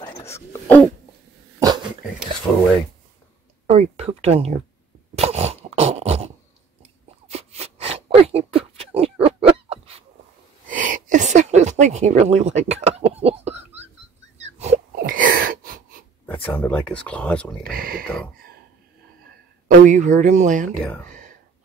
right on the side of the Oh! It just flew away. Or he pooped on your. Where he pooped on your roof. It sounded like he really let go. That sounded like his claws when he landed, though. oh, you heard him land? Yeah.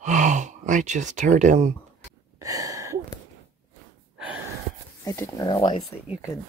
Oh, I just heard him. I didn't realize that you could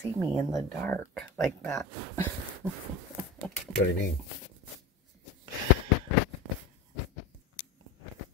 see me in the dark like that. What do you need?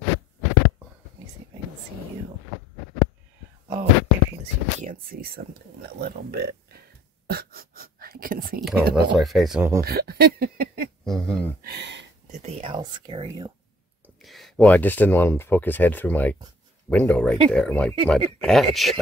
Let me see if I can see you. Oh, if you, you can't see something a little bit. I can see you. Oh, that's my face. mm -hmm. Did the owl scare you? Well, I just didn't want him to poke his head through my window right there, my my hatch.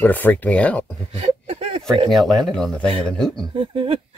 Would have freaked me out. Freaked me out landing on the thing and then hooting.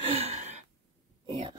Yeah.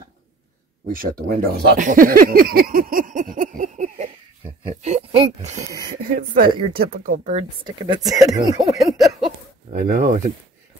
We shut the windows off. It's that your typical bird sticking its head in the window. I know.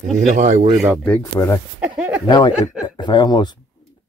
And you know how I worry about Bigfoot. I now I could, if I almost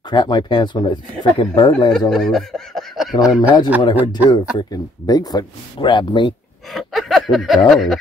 crap my pants when a freaking bird lands on my roof. I can only imagine what I would do if freaking Bigfoot grabbed me. Good golly.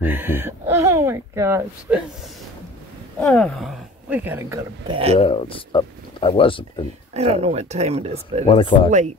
Mm-hmm. Oh my gosh. Oh, we gotta go to bed. Yeah, it's up. I wasn't. I don't uh, know what time it is, but One it's o'clock. late.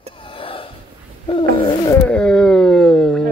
All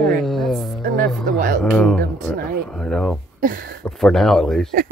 right, that's enough of the Wild Kingdom tonight. I know. For now, at least.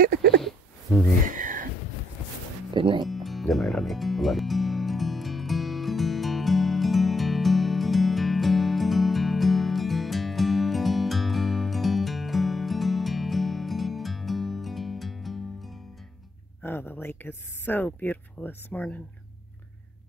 morning.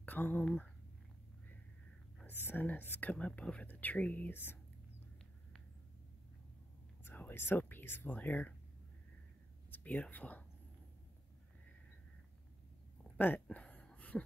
Calm. The sun has come up over the trees. It's always so peaceful here. It's beautiful. But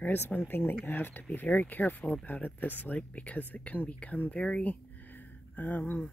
there is one thing that you have to be very careful about at this lake because it can become very, um,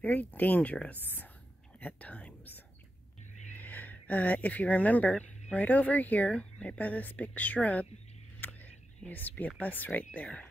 very dangerous at times. Uh, if you remember, right over here, right by this big shrub, there used to be a bus right there.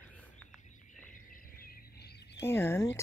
And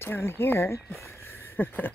down here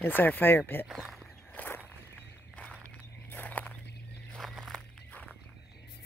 is our fire pit.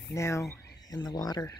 Now in the water.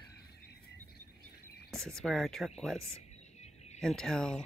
This is where our truck was until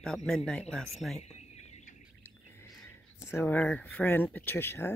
about midnight last night. So our friend Patricia,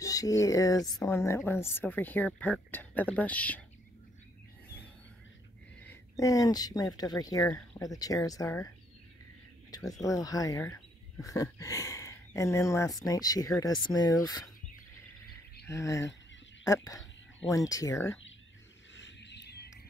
she is the one that was over here parked by the bush. Then she moved over here where the chairs are, which was a little higher. and then last night she heard us move uh, up one tier.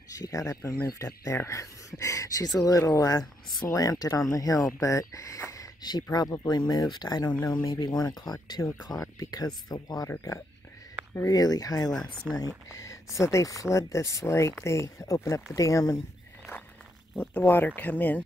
She got up and moved up there. She's a little uh, slanted on the hill, but she probably moved, I don't know, maybe 1 o'clock, 2 o'clock because the water got really high last night. So they flood this lake. They open up the dam and let the water come in.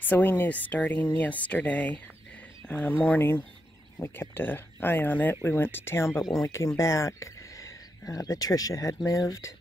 So we knew starting yesterday uh, morning, we kept an eye on it. We went to town, but when we came back, uh, Patricia had moved.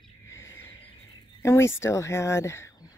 And we still had,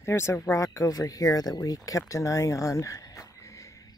there's a rock over here that we kept an eye on.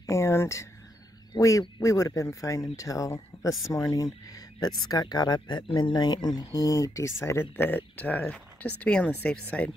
And we we would have been fine until this morning. But Scott got up at midnight and he decided that uh, just to be on the safe side,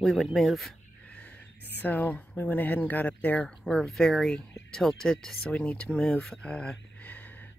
we would move. So we went ahead and got up there. We're very tilted, so we need to move uh,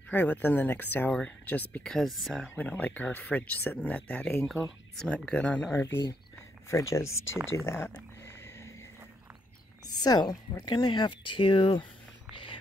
probably within the next hour just because uh, we don't like our fridge sitting at that angle. It's not good on RV fridges to do that. So we're going to have to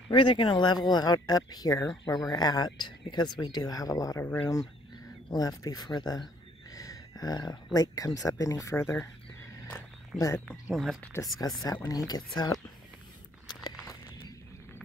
we're either going to level out up here where we're at because we do have a lot of room left before the uh, lake comes up any further. But we'll have to discuss that when he gets out.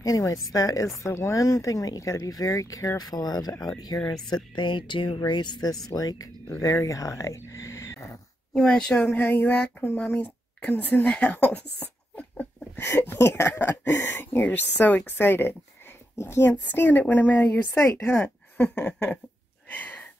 Anyways, that is the one thing that you got to be very careful of out here is that they do raise this lake very high. You want to show them how you act when mommy comes in the house? yeah, you're so excited. You can't stand it when I'm out of your sight, huh?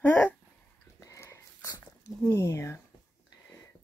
huh? Yeah.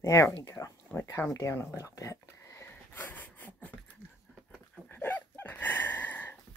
There we go. We'll calm down a little bit.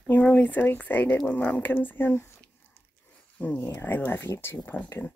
You're always so excited when mom comes in. Yeah, I love you too, Pumpkin.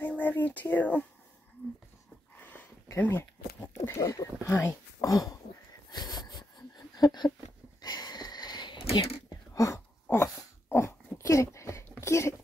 I love you too. Come here. Hi. Oh. Here. Oh, oh, oh. Get it. Get it.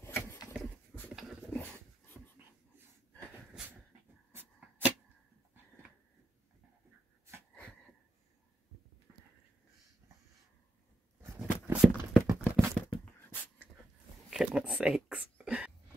Goodness sakes.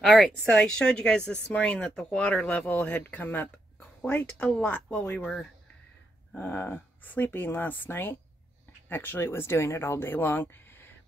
All right, so I showed you guys this morning that the water level had come up quite a lot while we were uh, sleeping last night. Actually, it was doing it all day long.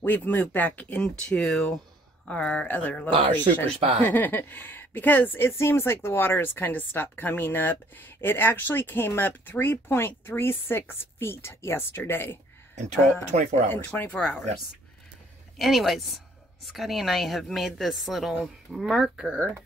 We've moved back into our other location. Our super spot. because it seems like the water has kind of stopped coming up. It actually came up 3.36 feet yesterday. In tw uh, 24 hours. In 24 hours. Yep. Anyways, Scotty and I have made this little marker.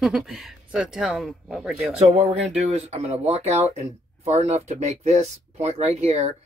so tell them what we're doing. So what we're going to do is I'm going to walk out and far enough to make this point right here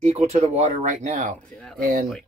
equal to the water right now. And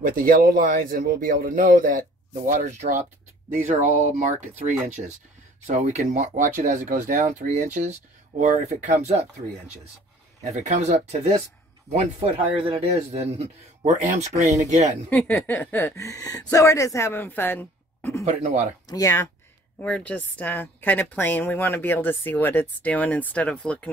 with the yellow lines, and we'll be able to know that the water's dropped. These are all marked at three inches. So we can watch it as it goes down three inches, or if it comes up three inches. And if it comes up to this one foot higher than it is, then we're amscreen again. so we're just having fun. Put it in the water. Yeah. We're just uh, kind of playing. We want to be able to see what it's doing instead of looking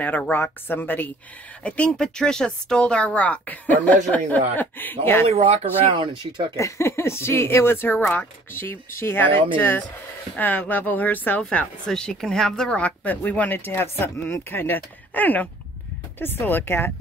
at a rock. Somebody, I think Patricia stole our rock. Our measuring rock. The yeah. only rock around, she, and she took it. she, it was her rock. She she had By it to uh, level herself out so she can have the rock. But we wanted to have something kind of, I don't know, just to look at.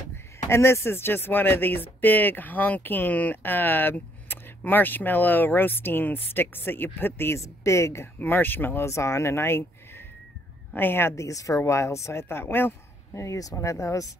And this is just one of these big honking... Uh, marshmallow roasting sticks that you put these big marshmallows on and I I had these for a while so I thought well I'll use one of those.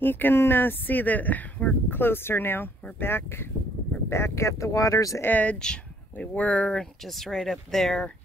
You can uh, see that we're closer now. We're back we're back at the water's edge. We were just right up there.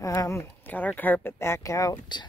Um, got our carpet back out.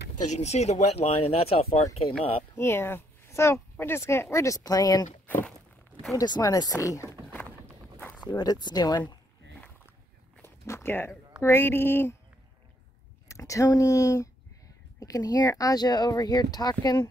Because you can see the wet line and that's how far it came up. Yeah so we're just gonna, we're just playing. We just want to see see what it's doing. We got Grady, Tony. I can hear Aja over here talking.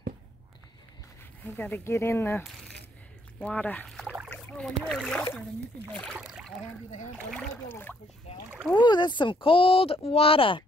I gotta get in the water. Oh, well, you're already out there, then you can just, I'll hand you the hand, or you might be able to push it down. Ooh, that's some cold water.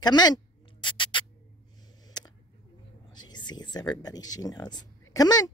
Come on sees everybody she knows. Come on.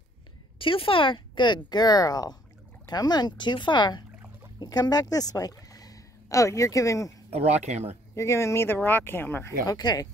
Too far. Good girl. Come on. Too far. You come back this way. Oh, you're giving... A rock hammer. You're giving me the rock hammer. Yeah. Okay.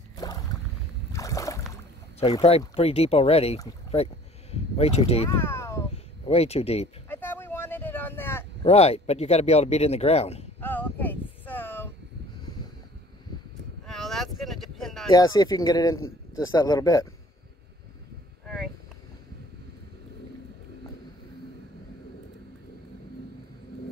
So you're probably pretty deep already. Right. Way too deep. Wow. Way too deep. I thought we wanted it on that. Right, but you got to be able to beat it in the ground. Oh, okay. So... Oh, that's going to depend on... Yeah, see if you can get it in just that little bit.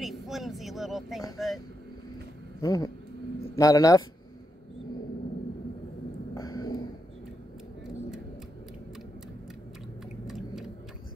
pretty flimsy little thing, but... Mm -hmm. Not enough?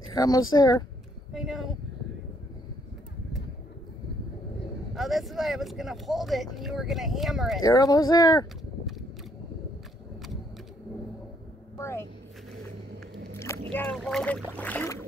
You're almost there. I know. Oh, that's why I was going to hold it and you were going to hammer it. You're almost there. Pray. You got to hold it. You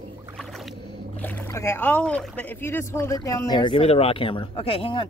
I'll, hold, but if you just hold it down there. Here, give so, me the rock hammer. Okay, hang on.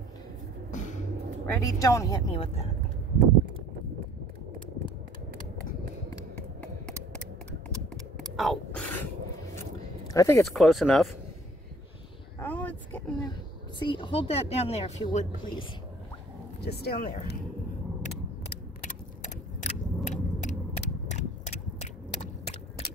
Ready? Don't hit me with that. Oh. I think it's close enough. Oh, it's getting there. See, hold that down there if you would, please. Just down there.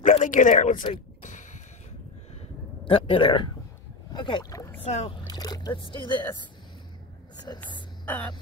I think you're there. Let's see. Oh, you're there. Okay, so let's do this. So it's up.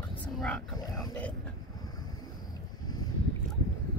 Put some rock around it.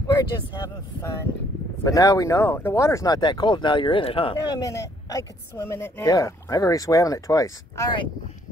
We're just having fun. But now we know. The water's not that cold now you're in it, huh? Now I'm in it. I could swim in it now. Yeah, I've already swam in it twice. All right,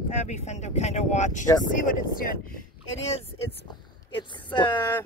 that'd be fun to kind of watch, Yep. see what it's doing. It is. It's. It's uh,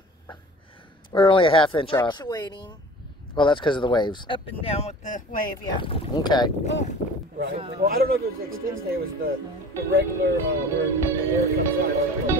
We're only a half inch off. fluctuating Well, that's because of the waves. up and down with the wave. Yeah. Okay. Oh, Right. Well, I don't know if it was the extension day. It was the, the regular uh, where the air comes out.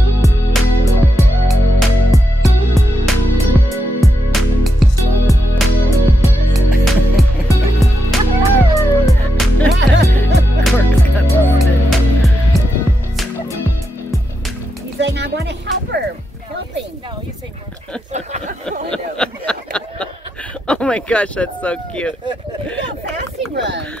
Gosh, that's so cute. Look how fast he runs.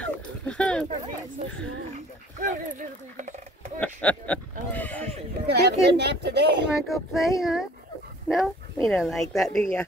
Have a nap You today. want to go play, huh? No, we don't like that, do you?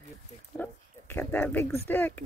Got that big stick.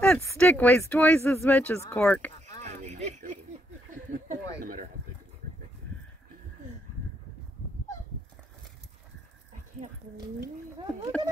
that stick weighs twice as much as cork.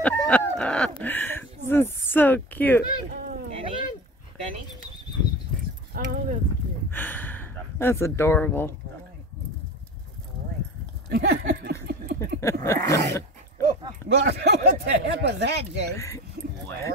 this is so cute. Benny, Benny. Oh, that's cute. That's adorable. what the heck was that, Jay?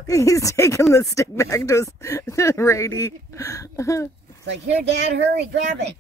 He's taking the stick back to his to Rady. It's like, here, Dad, hurry, grab it.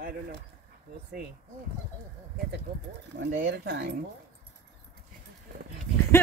I don't know. We'll see. That's a good boy. One day at a time.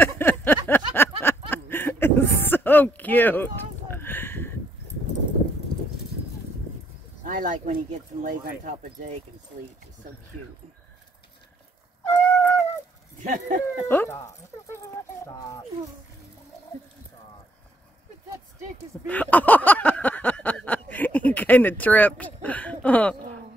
it's so cute. I like when he gets and lays on top of Jake and sleeps. It's so cute. Oh, stop. That stick is big. he kind of tripped.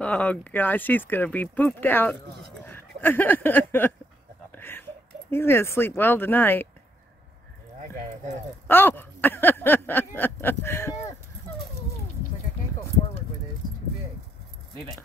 Oh, gosh, he's gonna be pooped out. he's gonna sleep well tonight. Yeah, I got it. Oh, It's like I can't go forward with it. It's too big. Leave it.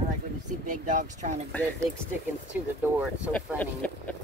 I like when you see big dogs trying to get big stick into the door. It's so funny.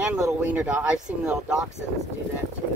and little wiener dog. I've seen little dachshunds do that too.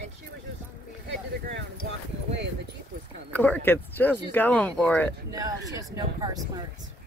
And she was just head to the ground and walking away, and the jeep was coming. Cork is just going for it. No, she has no car smarts.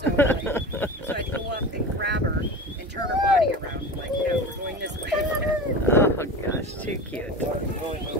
So, like, so I'd go up and grab her and turn her body around. Like, no, we're going this way. Oh gosh, too cute.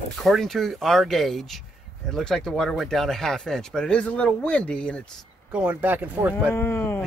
According to our gauge, It looks like the water went down a half inch, but it is a little windy and it's going back and forth, but I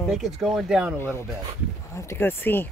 Oh. think it's going down a little bit. I'll have to go see.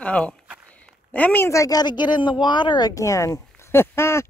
Oh, that means I got to get in the water again. All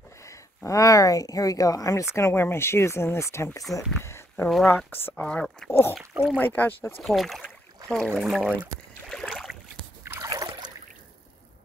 right, here we go. I'm just going to wear my shoes in this time because the, the rocks are. Oh, oh my gosh, that's cold. Holy moly.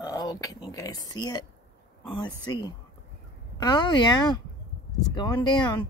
Oh, can you guys see it? Let's see. Oh, yeah. It's going down.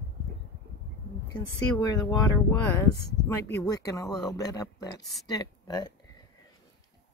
You can see where the water was. It might be wicking a little bit up that stick, but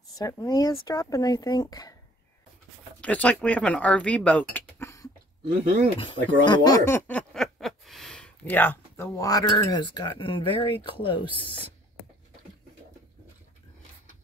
certainly is dropping, I think. It's like we have an RV boat. Mm-hmm. Like we're on the water. Yeah, the water has gotten very close.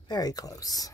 Very close.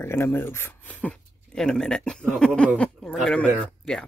We're going to move in a minute. no, we'll move. We're gonna move. dinner. Yeah.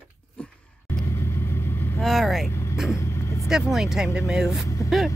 All right. It's definitely time to move.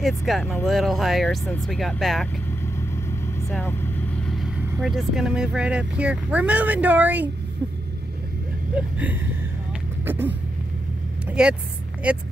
it's gotten a little higher since we got back. So we're just gonna move right up here. We're moving, Dory. it's it's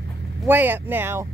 way up now.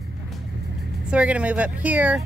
So we're gonna move up here.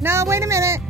No, wait a minute.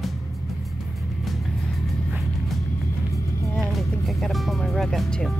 And I think I gotta pull my rug up too.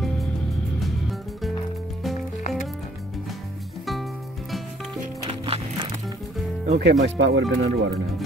Okay, my spot would have been underwater now.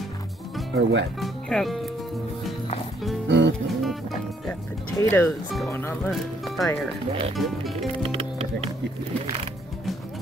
Or wet. Yep. Got potatoes going on the fire.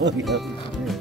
Oh, yeah.